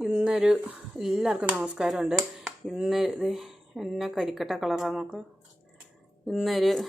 ഇന്നൊരു എല്ലാവർക്കും നമസ്കാരമുണ്ട്. ഇന്ന് ഇത് എന്നെ കരിക്കട്ട കളറാണ് നോക്ക് ഇന്നൊരു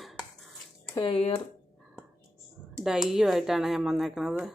ഹെയർ ഡൈയുമായിട്ടാണ് ഞാൻ വന്നേക്കുന്നത്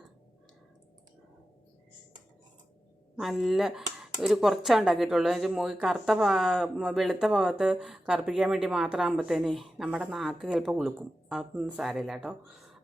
നല്ല ഒരു കുറച്ചാണ് ഉണ്ടാക്കിയിട്ടുള്ളൂ. അതിന്റെ മു- കറുത്ത ഭാ വെളുത്ത ഭാഗത്ത് കറുപ്പിക്കാൻ വേണ്ടി മാത്രം ആകുമ്പോഴത്തേനേ നമ്മുടെ നാക്ക് ചിലപ്പോൾ കുളിക്കും അതൊന്നും സാരമില്ല കേട്ടോ.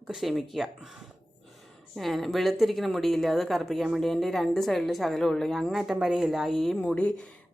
ഒക്കെ ക്ഷമിക്കുക. വെളുത്തിരിക്കുന്ന മുടിയില്ല അത് കറുപ്പിക്കാൻ വേണ്ടി. എന്റെ രണ്ട് സൈഡിൽ ശകലമുള്ളൂ അങ്ങറ്റം വരെയില്ല. ഈ മുടി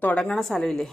തുടങ്ങണ സ്ഥലമില്ലേ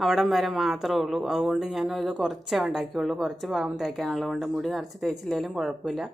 അവിടം വരെ മാത്രമേ ഉള്ളൂ. അതുകൊണ്ട് ഞാൻ ഇത് കുറച്ചേ ഉണ്ടാക്കിയുള്ളൂ. കുറച്ച് ഭാഗം തേക്കാനുള്ളതുകൊണ്ട് മുടി നിറച്ച് തേച്ചില്ലെങ്കിലും കുഴപ്പമില്ല.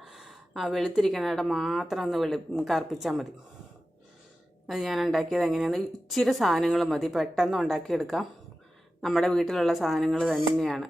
ആ വെളുത്തിരിക്കണയുടെ മാത്രം ഒന്ന് വെളു കറുപ്പിച്ചാൽ മതി. അത് ഞാൻ ഉണ്ടാക്കിയത് എങ്ങനെയാണ് ഇച്ചിരി സാധനങ്ങൾ മതി. പെട്ടെന്ന് ഉണ്ടാക്കിയെടുക്കാം. നമ്മുടെ വീട്ടിലുള്ള സാധനങ്ങൾ തന്നെയാണ്.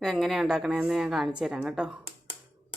ഇതെങ്ങനെയാണ് ഉണ്ടാക്കണതെന്ന് ഞാൻ കാണിച്ചു തരാം കേട്ടോ.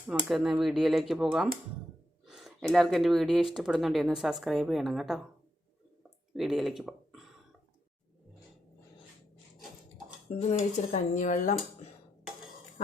നമുക്കിന്ന് വീഡിയോയിലേക്ക് പോകാം. എല്ലാവർക്കും എന്റെ വീഡിയോ ഇഷ്ടപ്പെടുന്നുണ്ടെങ്കിൽ ഒന്ന് സബ്സ്ക്രൈബ് ചെയ്യണം കേട്ടോ. വീഡിയോയിലേക്ക് പോകാം ഇത് ഇച്ചിരി കഞ്ഞിവെള്ളം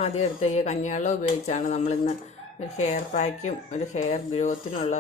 ആദ്യം എടുത്ത ഈ കഞ്ഞിവെള്ളം ഉപയോഗിച്ചാണ് നമ്മളിന്ന് ഒരു ഹെയർ പാക്കും ഒരു ഹെയർ ഗ്രോത്തിനുള്ള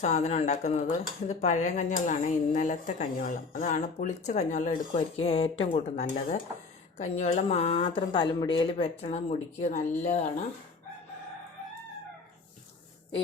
സാധനം ഉണ്ടാക്കുന്നത്. ഇത് പഴയ കഞ്ഞിവെള്ളമാണ് ഇന്നലത്തെ കഞ്ഞിവെള്ളം. അതാണ് പുളിച്ച കഞ്ഞിവെള്ളം എടുക്കുമായിരിക്കും ഏറ്റവും കൂടുതൽ നല്ലത്. കഞ്ഞിവെള്ളം മാത്രം തലമുടിയിൽ പറ്റണം മുടിക്കുക നല്ലതാണ്. ഈ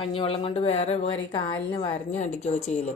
കഞ്ഞിവെള്ളം കൊണ്ട് വേറെ ഉപകാരം ഈ കാലിന് വരഞ്ഞ് കണ്ടിക്കുക ചെയ്യില്ലേ?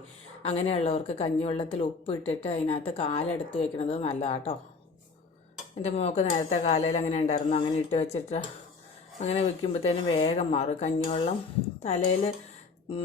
അങ്ങനെയുള്ളവർക്ക് കഞ്ഞിവെള്ളത്തിൽ ഉപ്പ് ഇട്ടിട്ട് അതിനകത്ത് കാലെടുത്ത് വെക്കുന്നത് നല്ലതാട്ടോ. എന്റെ മോൾക്ക് നേരത്തെ കാലയിൽ അങ്ങനെ ഉണ്ടായിരുന്നു. അങ്ങനെ ഇട്ട് വെച്ചിട്ട് അങ്ങനെ വെക്കുമ്പോഴത്തേനും വേഗം മാറും. കഞ്ഞിവെള്ളം തലയിൽ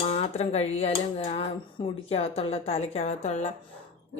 മാത്രം കഴിയാലും ആ മുടിക്കകത്തുള്ള തലയ്ക്കകത്തുള്ള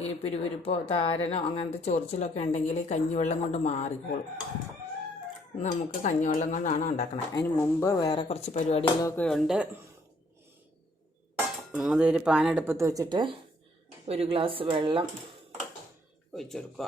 ഈ പിരിപിരിപ്പോ താരനോ അങ്ങനത്തെ ചൊറിച്ചിലൊക്കെ ഉണ്ടെങ്കിൽ കഞ്ഞിവെള്ളം കൊണ്ട് മാറിക്കോളും. നമുക്ക് കഞ്ഞിവെള്ളം കൊണ്ടാണ് ഉണ്ടാക്കണത് അതിന് മുമ്പ് വേറെ കുറച്ച് പരിപാടികളൊക്കെ ഉണ്ട്. അതൊരു പാനെടുപ്പത്ത് വെച്ചിട്ട് ഒരു ഗ്ലാസ് വെള്ളം ഒഴിച്ചെടുക്കുക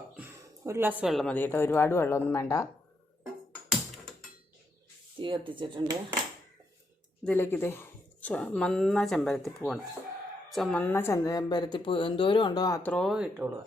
ഒരു ഗ്ലാസ് വെള്ളം മതി കേട്ടോ. ഒരുപാട് വെള്ളമൊന്നും വേണ്ട. തീ കത്തിച്ചിട്ടുണ്ട്. ഇതിലേക്ക് ഇത് ചുമന്ന ചെമ്പരത്തിപ്പൂവാണ്. ചുമന്ന ചെമ്പരത്തിപ്പൂ എന്തോരം ഉണ്ടോ? അത്രയോ ഇട്ടോളുക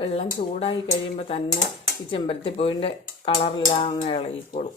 വെള്ളം ചൂടായി കഴിയുമ്പോൾ തന്നെ ഈ ചെമ്പരത്തിപ്പൂവിന്റെ കളറെല്ലാം അങ്ങ് ഇളകിക്കോളും.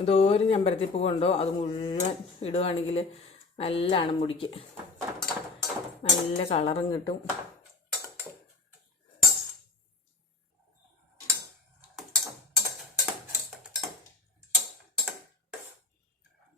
എന്തോരം ചെമ്പരത്തിപ്പൂ കൊണ്ടോ അത് മുഴുവൻ ഇടുകയാണെങ്കിൽ നല്ലതാണ് മുടിക്ക്. നല്ല കളറും കിട്ടും.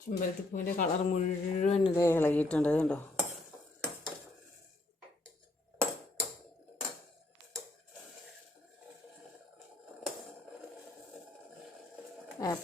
ചെമ്പരത്തിപ്പൂവിന്റെ കളർ മുഴുവൻ ഇതേ ഇളകിയിട്ടുണ്ട്. കണ്ടോ?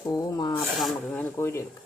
പൂ മാത്രം നമുക്ക് ഇങ്ങനെ കോരി എടുക്കാം.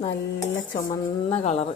നല്ല ചുമന്ന കളറ്.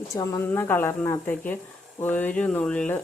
ഈ ചുമന്ന കളറിനകത്തേക്ക് ഒരു നുള്ളു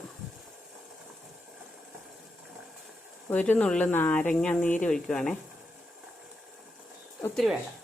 ഒരു നുള്ള് നാരങ്ങ നീര് ഒഴിക്കുവാണേ. ഒത്തിരി വേണം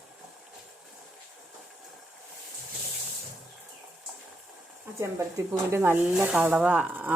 ആ ചെമ്പരത്തിപ്പൂവിന്റെ നല്ല കളർ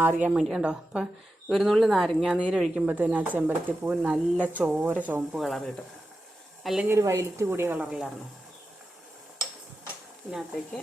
അറിയാൻ വേണ്ടി കണ്ടോ? അപ്പം ഒരു നുള്ളി നാരങ്ങ നീര് ഒഴിക്കുമ്പോഴത്തേന് ആ ചെമ്പരത്തിപ്പൂവിന് നല്ല ചോര ചുവപ്പ് കളർ കിട്ടും. അല്ലെങ്കിൽ ഒരു വയലറ്റ് കൂടിയ കളറിലായിരുന്നു. ഇതിനകത്തേക്ക്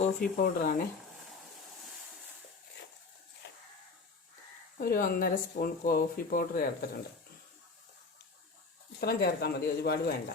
കോഫി പൗഡറാണ്. ഒരു ഒന്നര സ്പൂൺ കോഫി പൗഡർ ചേർത്തിട്ടുണ്ട്. ഇത്രയും ചേർത്താൽ മതി ഒരുപാട് വേണ്ട.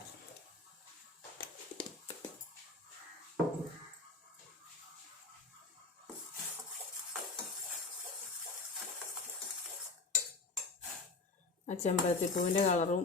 ആ ചെമ്പരത്തിപ്പൂവിന്റെ കളറും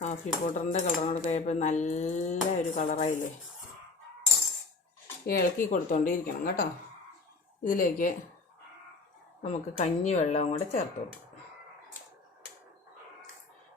കോഫി പൗഡറിന്റെ കളറും കൂടെ കഴിയപ്പോൾ നല്ല ഒരു കളറായില്ലേ? ഇളക്കി കൊടുത്തോണ്ടിരിക്കണം കേട്ടോ. ഇതിലേക്ക് നമുക്ക് കഞ്ഞി വെള്ളവും കൂടെ ചേർത്ത് കൊടുക്കും.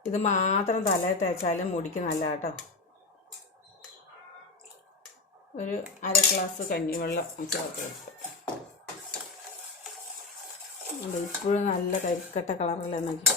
ഇത് മാത്രം തലയിൽ തേച്ചാലും മുടിക്ക് നല്ല കേട്ടോ. ഒരു അര ഗ്ലാസ് കഞ്ഞിവെള്ളം ചേർത്ത് കൊടുക്കും. ഇപ്പോഴും നല്ല കരിക്കട്ട കളറിൽ നോക്കി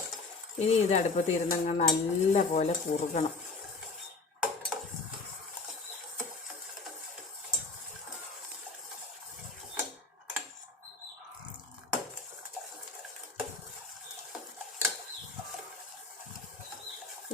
ഇനി ഇത് അടുപ്പത്തിരുന്നങ്ങ് നല്ല പോലെ കുറുകണം.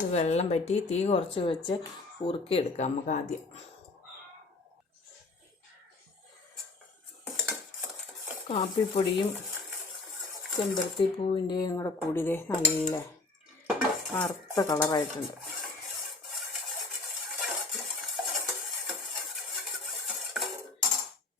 വെള്ളം പറ്റി തീ കുറച്ച് വെച്ച് കുറുക്കിയെടുക്കാം നമുക്ക് ആദ്യം. കാപ്പിപ്പൊടിയും ചെമ്പരത്തിപ്പൂവിന്റെയും കൂടെ കൂടിയതേ നല്ല കറുത്ത കളറായിട്ടുണ്ട്.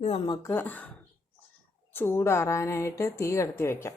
ഇത് നമുക്ക് ചൂടാറാനായിട്ട് തീ കടത്തി വയ്ക്കാം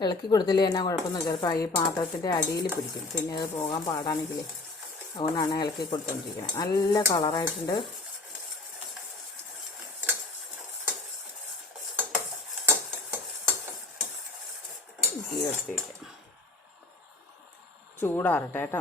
ഇളക്കി കൊടുത്തില്ലേ എന്നാ കുഴപ്പമൊന്നും ചിലപ്പോൾ ഈ പാത്രത്തിന്റെ അടിയിൽ പിടിക്കും. പിന്നെ അത് പോകാൻ പാടാണെങ്കിലേ അതുകൊണ്ടാണ് ഇളക്കി കൊടുത്തോണ്ടിരിക്കുന്നത്. നല്ല കളറായിട്ടുണ്ട്. ചൂടാറട്ടെ കേട്ടോ.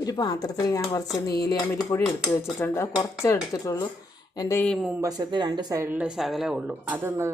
ഒരു പാത്രത്തിൽ ഞാൻ കുറച്ച് നീലിയാമരിപ്പൊടി എടുത്ത് വെച്ചിട്ടുണ്ട്. കുറച്ചേ എടുത്തിട്ടുള്ളൂ. എന്റെ ഈ മുമ്പശത്ത് രണ്ട് സൈഡിൽ ശകലേ ഉള്ളൂ. അതൊന്ന്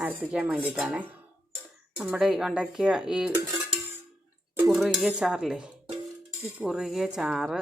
നരപ്പിക്കാൻ വേണ്ടിയിട്ടാണേ. നമ്മുടെ ഉണ്ടാക്കിയ ഈ കുറുകിയ ചാറില്ലേ? ഈ കുറുകിയ ചാറ്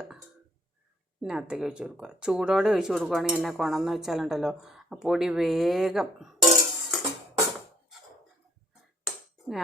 ഇതിനകത്തേക്ക് ഒഴിച്ച് കൊടുക്കുക. ചൂടോടെ ഒഴിച്ച് കൊടുക്കുകയാണെങ്കിൽ എന്നെ കൊണമെന്ന് വെച്ചാലുണ്ടല്ലോ. ആ പൊടി വേഗം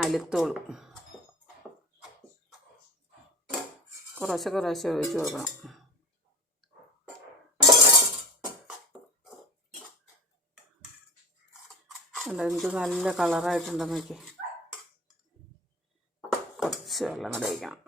അലുത്തോളും കുറേശ്ശെ കുറേശ്ശെ ഒഴിച്ച് കൊടുക്കണം. എന്താ എന്ത് നല്ല കളറായിട്ടുണ്ടെന്ന് നോക്കി വെള്ളം കൂടെ ഒഴിക്കണം.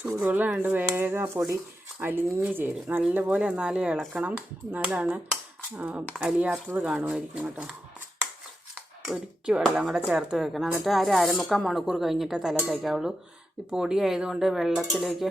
ചൂടുവെള്ളം ഉണ്ട് വേഗം ആ പൊടി അലിഞ്ഞ് ചേരും. നല്ലപോലെ എന്നാലേ ഇളക്കണം. എന്നാലാണ് അലിയാത്തത് കാണുമായിരിക്കും കേട്ടോ. ഒരിക്കൽ വെള്ളം കൂടെ ചേർത്ത് വെക്കണം. എന്നിട്ട് ആ ഒരു അരമുക്കാൽ മണിക്കൂർ കഴിഞ്ഞിട്ടേ തല തേക്കാവുള്ളൂ. ഈ പൊടി ആയതുകൊണ്ട് വെള്ളത്തിലേക്ക്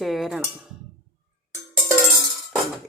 ചേരണം മതി ഇത്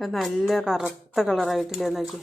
നല്ല കറുത്ത കളറായിട്ടില്ലേ നോക്കി.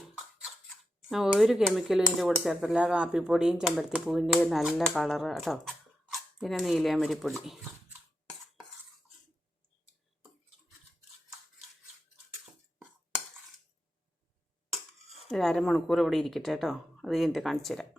ഞാൻ ഒരു കെമിക്കലും ഇതിന്റെ കൂടെ ചേർത്തില്ല കാപ്പിപ്പൊടിയും ചെമ്പരത്തിപ്പൂവിന്റെയും നല്ല കളറ് കേട്ടോ. പിന്നെ നീലയമരിപ്പൊടി ഒരു അരമണിക്കൂർ ഇവിടെ ഇരിക്കട്ടെ കേട്ടോ. അത് കഴിഞ്ഞിട്ട് കാണിച്ചു തരാം.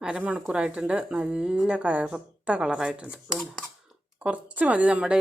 അരമണിക്കൂറായിട്ടുണ്ട്. നല്ല കറുത്ത കളറായിട്ടുണ്ട്. കുറച്ച് മതി നമ്മുടെ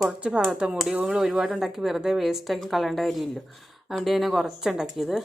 കുറച്ച് ഭാഗത്തെ മുടി. നമ്മൾ ഒരുപാട് ഉണ്ടാക്കി വെറുതെ വേസ്റ്റാക്കി കളയേണ്ട കാര്യമില്ലല്ലോ അതുകൊണ്ട് ഞാൻ കുറച്ചുണ്ടാക്കിയത്.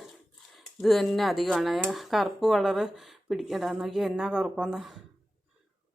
ഇത് തന്നെ അധികമാണ്. കറുപ്പ് കളറ് പിടിക്കണ്ട നോക്കി എന്നാ കറുപ്പാന്ന്.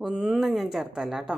ഒന്നും ഞാൻ ചേർത്തല്ല കേട്ടോ.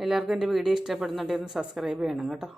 എല്ലാവർക്കും എന്റെ വീഡിയോ ഇഷ്ടപ്പെടുന്നുണ്ടെങ്കിൽ ഒന്ന് സബ്സ്ക്രൈബ് ചെയ്യണം കേട്ടോ.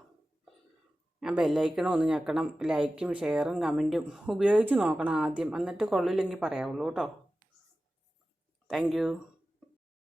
ഞാൻ ബെല്ലൈക്കണം ഒന്ന് ഞെക്കണം. ലൈക്കും ഷെയറും കമന്റും ഉപയോഗിച്ച് നോക്കണം ആദ്യം. എന്നിട്ട് കൊള്ളില്ലെങ്കിൽ പറയാവുള്ളൂ കേട്ടോ. താങ്ക്